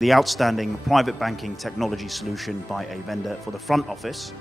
the outstanding private banking technology solution by a vendor for the front office.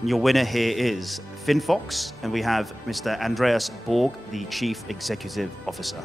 And your winner here is FinFox, and we have Mr. Andreas Borg, the Chief Executive Officer.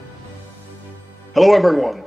Hello, everyone.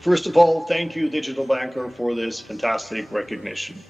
First of all, thank you, Digital Banker, for this fantastic recognition.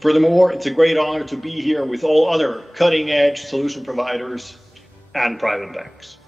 Furthermore, it's a great honor to be here with all other cutting-edge solution providers and private banks.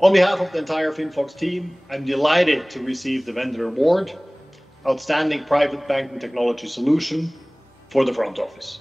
On behalf of the entire FinFox team, I'm delighted to receive the vendor award, Outstanding Private Banking Technology Solution for the front office.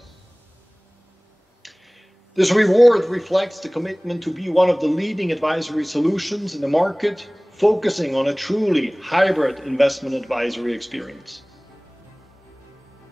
This reward reflects the commitment to be one of the leading advisory solutions in the market, focusing on a truly hybrid investment advisory experience.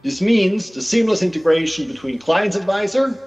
This means the seamless integration between client advisor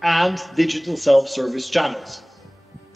and digital self-service channels,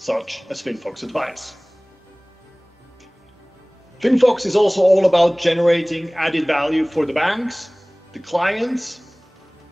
such as FinFox Advice. FinFox is also all about generating added value for the banks, the clients,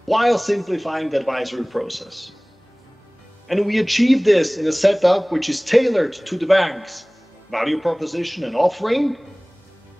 while simplifying the advisory process. And we achieve this in a setup which is tailored to the bank's value proposition and offering,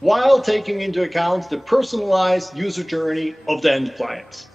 while taking into account the personalized user journey of the end client.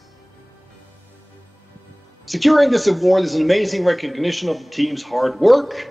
Securing this award is an amazing recognition of the team's hard work,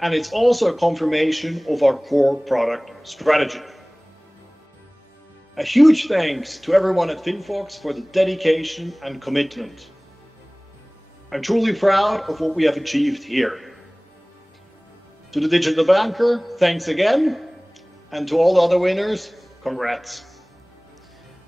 and it's also a confirmation of our core product strategy. A huge thanks to everyone at FinFox for the dedication and commitment. I'm truly proud of what we have achieved here. To the Digital Banker, thanks again, and to all the other winners, congrats.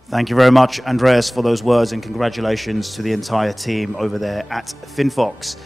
Thank you very much, Andreas, for those words, and congratulations to the entire team over there at FinFox.